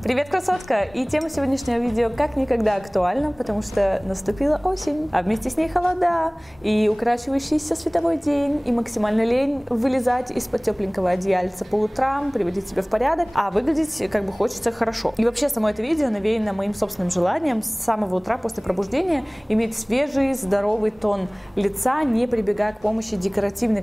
Привет, красотка! И тема сегодняшнего видео как никогда актуальна, потому что наступила осень, а вместе с ней холода, и укорачивающийся световой день, и максимально лень вылезать из-под тепленького одеяльца по утрам, приводить себя в порядок, а выглядеть как бы хочется хорошо. И вообще само это видео навеяно моим собственным желанием с самого утра после пробуждения иметь свежий, здоровый тон лица, не прибегая к помощи декоративной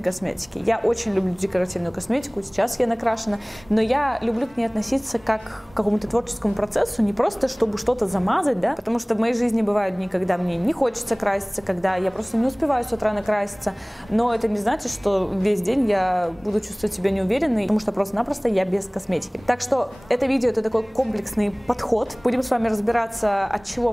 косметики. Я очень люблю декоративную косметику, сейчас я накрашена, но я люблю к ней относиться как к какому-то какому-то творческому процессу, не просто чтобы что-то замазать, да, потому что в моей жизни бывают дни, когда мне не хочется краситься, когда я просто не успеваю с утра накраситься, но это не значит, что весь день я буду чувствовать себя неуверенной, потому что просто-напросто я без косметики. Так что это видео это такой комплексный подход. Будем с вами разбираться, от чего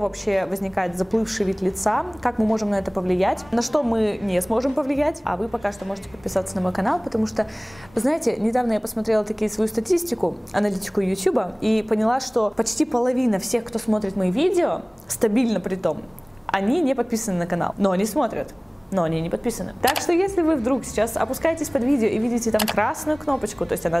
вообще возникает заплывший вид лица, как мы можем на это повлиять, на что мы не сможем повлиять, а вы пока что можете подписаться на мой канал, потому что, знаете, недавно я посмотрела такие свою статистику, аналитику YouTube, и поняла, поняла, что почти половина всех, кто смотрит мои видео, стабильно при том, они не подписаны на канал, но они смотрят но они не подписаны. Так что если вы вдруг сейчас опускаетесь под видео и видите там красную кнопочку, то есть она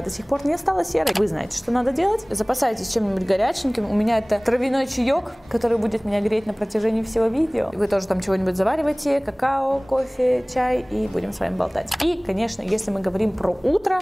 до сих пор не стала серой, вы знаете, что надо делать. Запасайтесь чем-нибудь горяченьким. У меня это травяной чаек, который будет меня греть на протяжении всего видео. Вы тоже там чего-нибудь завариваете, какао, кофе, чай, и будем с вами болтать. И, конечно, если мы говорим про утро,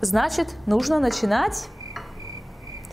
значит, нужно начинать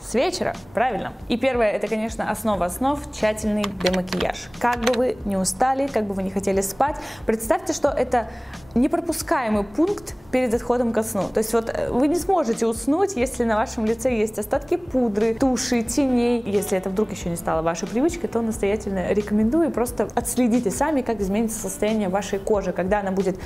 с вечера, правильно. И первое, это, конечно, основа основ, тщательный демакияж. Как бы вы не устали, как бы вы не хотели спать, представьте, что это непропускаемый пункт перед отходом ко сну. То есть вот э, вы не сможете уснуть, если на вашем лице есть остатки пудры, туши, теней. Если это вдруг еще не стало вашей привычкой, то настоятельно рекомендую просто отследите сами, как изменится состояние вашей кожи, когда она будет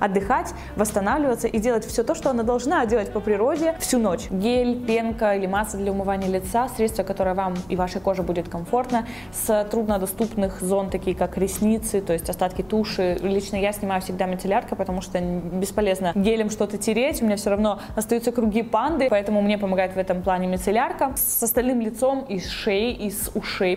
отдыхать, восстанавливаться и делать все то, что она должна делать по природе всю ночь. Гель, пенка или масса для умывания лица, средство, которое вам и вашей коже будет комфортно, с труднодоступных зон, такие как ресницы, то есть остатки туши. Лично я снимаю всегда мицелляркой, потому что бесполезно гелем что-то тереть, у меня все равно остаются круги панды, поэтому мне помогает в этом плане мицеллярка. С остальным лицом из шеи, из ушей,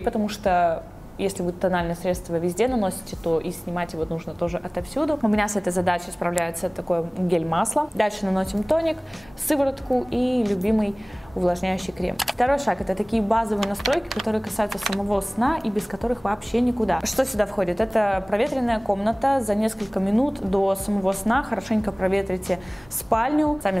потому что если вы тональное средство везде наносите, то и снимать его нужно тоже отовсюду. У меня с этой задачей справляется такой гель-масло. Дальше наносим тоник, сыворотку и любимый увлажняющий крем. Второй шаг – это такие базовые настройки, которые касаются самого сна и без которых вообще никуда. Что сюда входит? Это проветренная комната. За несколько минут до самого сна хорошенько проветрите спальню. Сами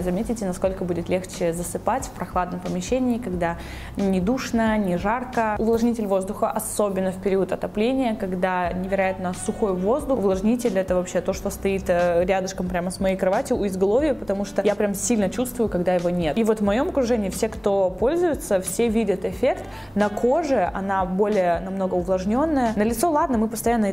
заметите, насколько будет легче засыпать в прохладном помещении, когда не душно, не жарко. Увлажнитель воздуха, особенно в период отопления, когда невероятно сухой воздух. Увлажнитель – это вообще то, что стоит э, рядышком прямо с моей кроватью у изголовья, потому что я прям сильно чувствую, когда его нет. И вот в моем окружении все кто пользуется, все видят эффект. На коже она более намного увлажненная. На лицо, ладно, мы постоянно и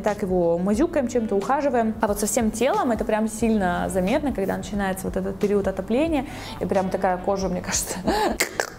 так его мазюкаем, чем-то ухаживаем. А вот со всем телом это прям сильно заметно, когда начинается вот этот период отопления. И прям такая кожа, мне кажется,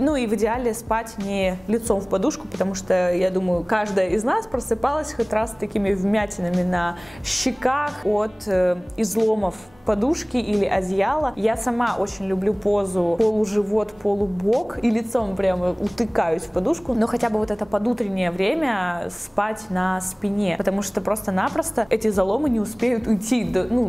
ну и в идеале спать не лицом в подушку, потому что, я думаю, каждая из нас просыпалась хоть раз такими вмятинами на щеках от э, изломов подушки или одеяла. Я сама очень люблю позу полуживот, полубок и лицом прямо утыкаюсь в подушку. Но хотя бы вот это подутреннее время спать на спине, потому что просто-напросто эти заломы не успеют уйти до, ну,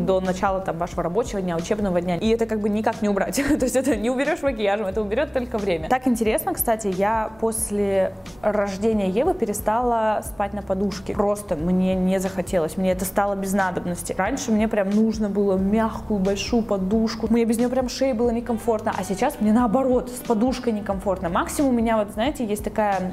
до начала там вашего рабочего дня, учебного дня. И это как бы никак не убрать. То есть это не уберешь макияжем, это уберет только время. Так интересно, кстати, я после рождения Евы перестала спать на подушке. Просто мне не захотелось, мне это стало без надобности. Раньше мне прям нужно было мягкую большую подушку. Мне без нее прям шеи было некомфортно. А сейчас мне наоборот, с подушкой некомфортно. Максимум у меня вот, знаете, есть такая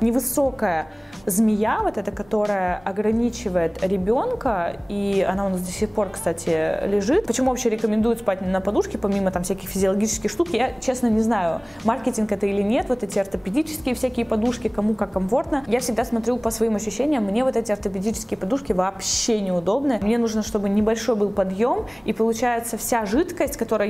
невысокая змея, вот эта, которая ограничивает ребенка, и она у нас до сих пор, кстати, лежит. Почему вообще рекомендуют спать на подушке, помимо там всяких физиологических штук, я, честно, не знаю, маркетинг это или нет, вот эти ортопедические всякие подушки, кому как комфортно. Я всегда смотрю по своим ощущениям, мне вот эти ортопедические подушки вообще неудобны. Мне нужно, чтобы небольшой был подъем, и получается вся жидкость, которая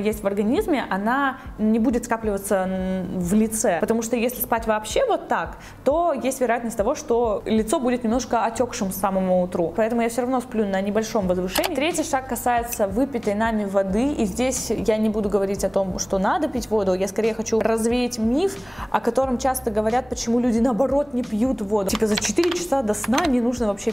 есть в организме, она не будет скапливаться в лице. Потому что если спать вообще вот так, то есть вероятность того, что лицо будет немножко отекшим с самому утру. Поэтому я все равно сплю на небольшом возвышении. Третий шаг касается выпитой нами воды. И здесь я не буду говорить о том, что надо пить воду. Я скорее хочу развеять миф, о котором часто говорят, почему люди наоборот не пьют воду. Типа за 4 часа до сна не нужно вообще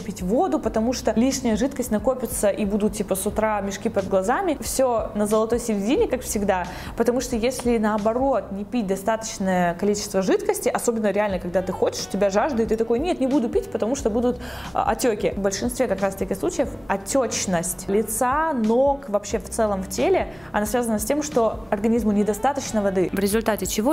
пить воду, потому что лишняя жидкость накопится и будут типа с утра мешки под глазами. все на золотой середине, как всегда, потому что если наоборот не пить достаточное количество жидкости, особенно реально, когда ты хочешь, у тебя жажда, и ты такой, нет, не буду пить, потому что будут а, отеки. В большинстве как раз таки случаев отечность лица, ног, вообще в целом в теле, она связана с тем, что организму недостаточно воды. В результате чего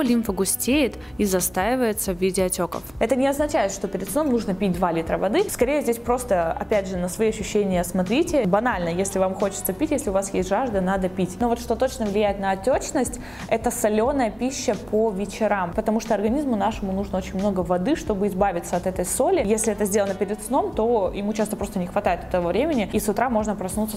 лимфа густеет и застаивается в виде отеков. Это не означает, что перед сном нужно пить 2 литра воды. Скорее здесь просто, опять же, на свои ощущения смотрите. Банально, если вам хочется пить, если у вас есть жажда, надо пить. Но вот что точно влияет на отечность, это соленая пища по вечерам, потому что организму нашему нужно очень много воды, чтобы избавиться от этой соли. Если это сделано перед сном, то ему часто просто не хватает этого времени, и с утра можно проснуться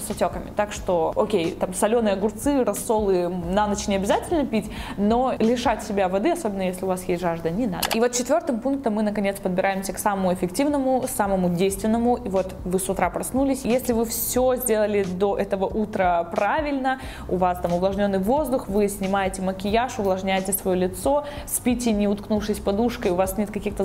с отеками. Так что, окей, там соленые огурцы, рассолы на ночь не обязательно пить, но лишать себя воды, особенно если у вас есть жажда, не надо. И вот четвертым пунктом мы наконец подбираемся к самому эффективному, самому действенному. И вот вы с утра проснулись. Если вы все сделали до этого утра правильно, у вас там увлажненный воздух, вы снимаете макияж, увлажняете свое лицо, спите не уткнувшись подушкой, у вас нет каких-то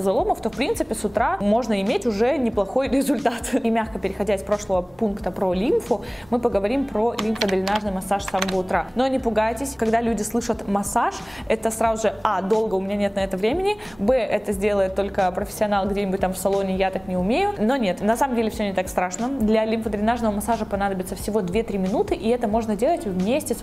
заломов, то в принципе с утра можно иметь уже неплохой результат. И мягко переходя из прошлого пункта про лимфу, мы поговорим про лимфодренажный массаж с самого утра. Но не пугайтесь, когда люди слышат массаж, это сразу же, а, долго у меня нет на это времени, б, это сделает только профессионал где-нибудь там в салоне, я так не умею. Но нет, на самом деле все не так страшно. Для лимфодренажного массажа понадобится всего 2-3 минуты, и это можно делать вместе с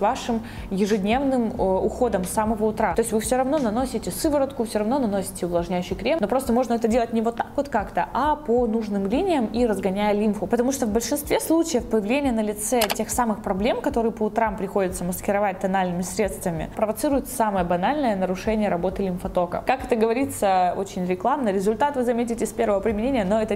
вашим ежедневным э, уходом с самого утра. То есть вы все равно наносите сыворотку, все равно наносите увлажняющий крем, но просто можно это делать не вот так вот как-то, а по нужным линиям и разгоняя лимфу. Потому что в большинстве случаев появление на лице тех самых проблем, которые по утрам приходится маскировать тональными средствами, провоцирует самое банальное нарушение работы лимфотока. Как это говорится очень рекламно, результат вы заметите с первого применения, но это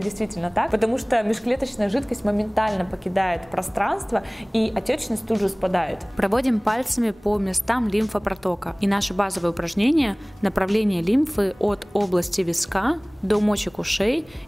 действительно так, потому что межклеточная жидкость моментально покидает пространство и отечность тут же спадает. Проводим пальцами по местам лимфопротока. И наше базовое упражнение – направление лимфы от области виска до мочек ушей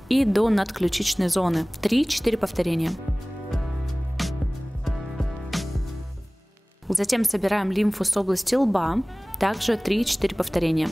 и до надключичной зоны. 3-4 повторения. Затем собираем лимфу с области лба, также 3-4 повторения.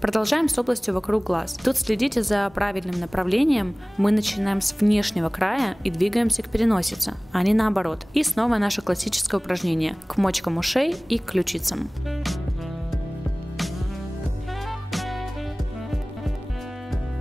Продолжаем с областью вокруг глаз. Тут следите за правильным направлением. Мы начинаем с внешнего края и двигаемся к переносице, а не наоборот. И снова наше классическое упражнение к мочкам ушей и к ключицам.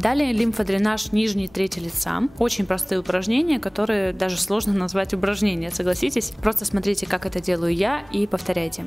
Далее лимфодренаж нижней трети лица. Очень простые упражнения, которые даже сложно назвать упражнения, согласитесь. Просто смотрите, как это делаю я и повторяйте.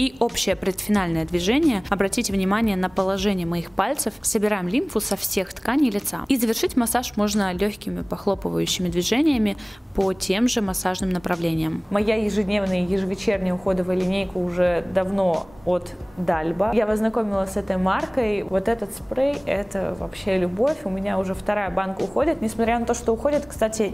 И общее предфинальное движение. Обратите внимание на положение моих пальцев. Собираем лимфу со всех тканей лица. И завершить массаж можно легкими похлопывающими движениями по тем же массажным направлениям. Моя ежедневная ежевечерняя уходовая линейка уже давно от Дальба. Я познакомилась с этой маркой. Вот этот спрей — это вообще любовь. У меня уже вторая банка уходит. Несмотря на то, что уходит, кстати,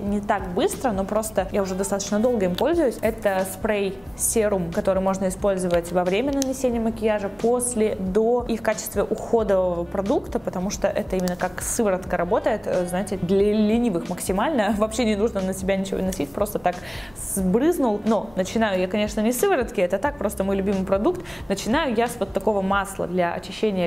не так быстро, но просто я уже достаточно долго им пользуюсь. Это спрей серум, который можно использовать во время нанесения макияжа, после, до и в качестве уходового продукта, потому что это именно как сыворотка работает, э, знаете, для ленивых максимально. Вообще не нужно на себя ничего носить, просто так сбрызнул. Но начинаю я, конечно, не сыворотки, это так, просто мой любимый продукт. Начинаю я с вот такого масла для очищения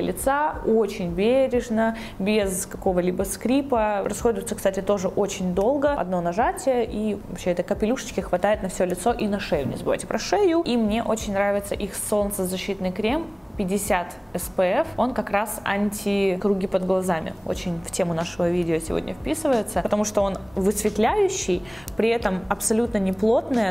лица, очень бережно, без какого-либо скрипа. Расходуется, кстати, тоже очень долго. Одно нажатие, и вообще этой капелюшечки хватает на все лицо и на шею. Не забывайте про шею. И мне очень нравится их солнцезащитный крем 50 SPF, он как раз анти-круги под глазами. Очень в тему нашего видео сегодня вписывается, потому что он высветляющий, при этом абсолютно не плотное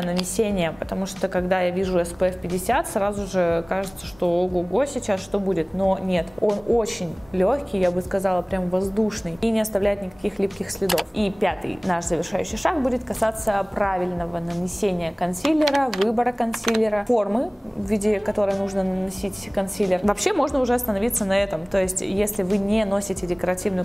нанесение, потому что когда я вижу SPF 50, сразу же кажется, что ого-го, сейчас что будет, но нет, он очень легкий, я бы сказала, прям воздушный и не оставляет никаких липких следов. И пятый наш завершающий шаг будет касаться правильного нанесения консилера, выбора консилера, формы, в виде которой нужно наносить консилер, консилер. Вообще можно уже остановиться на этом. То есть, если вы не носите декоративную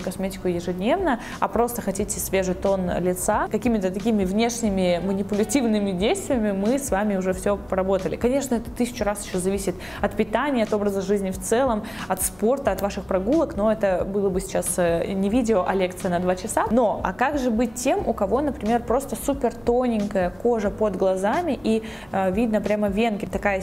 косметику ежедневно, а просто хотите свежий тон лица, какими-то такими внешними манипулятивными действиями мы с вами уже все поработали. Конечно, это тысячу раз еще зависит от питания, от образа жизни в целом, от спорта, от ваших прогулок, но это было бы сейчас э, не видео, а лекция на два часа. Но, а как же быть тем, у кого, например, просто супер тоненькая кожа под глазами и э, видно прямо венки, такая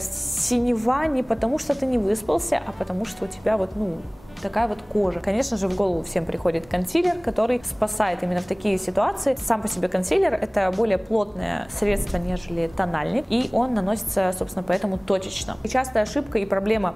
синева не потому, что ты не выспался, выспался, а потому что у тебя вот, ну, такая вот кожа. Конечно же, в голову всем приходит консилер, который спасает именно в такие ситуации. Сам по себе консилер — это более плотное средство, нежели тональник, и он наносится, собственно, поэтому точечно. И частая ошибка и проблема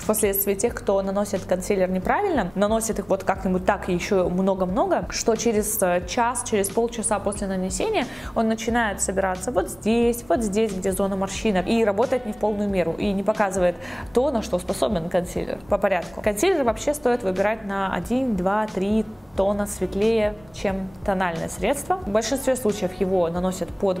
впоследствии тех, кто наносит консилер неправильно, наносит их вот как-нибудь так и еще много-много, что через э, час, через полчаса после нанесения он начинает собираться вот здесь, вот здесь, где зона морщинок, и работает не в полную меру, и не показывает то, на что способен консилер по порядку. Консилер вообще стоит выбирать на 1, 2, 3, тона светлее, чем тональное средство. В большинстве случаев его наносят под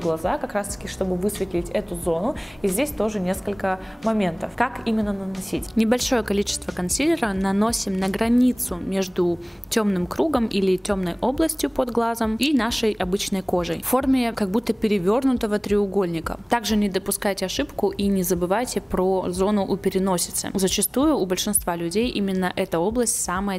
глаза, как раз таки, чтобы высветлить эту зону. И здесь тоже несколько моментов. Как именно наносить? Небольшое количество консилера наносим на границу между темным кругом или темной областью под глазом и нашей обычной кожей в форме как будто перевернутого треугольника. Также не допускайте ошибку и не забывайте про зону у переносицы. Зачастую у большинства людей именно эта область самая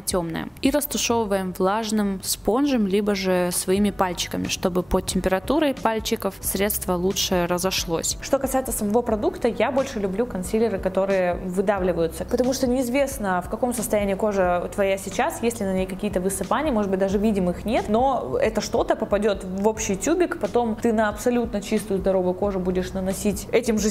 темная. И растушевываем в влажным спонжем, либо же своими пальчиками, чтобы под температурой пальчиков средство лучше разошлось. Что касается самого продукта, я больше люблю консилеры, которые выдавливаются, потому что неизвестно, в каком состоянии кожа твоя сейчас, если на ней какие-то высыпания, может быть, даже видимых нет, но это что-то попадет в общий тюбик, потом ты на абсолютно чистую здоровую кожу будешь наносить этим же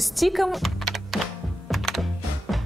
стиком.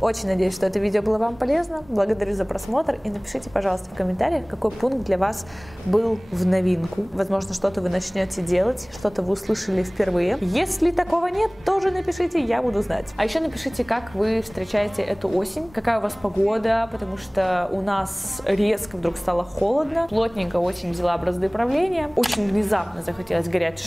Очень надеюсь, что это видео было вам полезно. Благодарю за просмотр и напишите, пожалуйста, в комментариях, какой пункт для вас был в новинку. Возможно, что-то вы начнете делать, что-то вы услышали впервые. Если такого нет, тоже напишите, я буду знать. А еще напишите, как вы встречаете эту осень, какая у вас погода, потому что у нас резко вдруг стало холодно, плотненько очень взяла бразды правления, очень внезапно захотелось горячий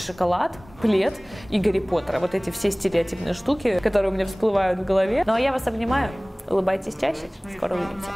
шоколад, плед и Гарри Поттера. Вот эти все стереотипные штуки, которые у меня всплывают в голове. Ну а я вас обнимаю. Улыбайтесь чаще. Скоро увидимся.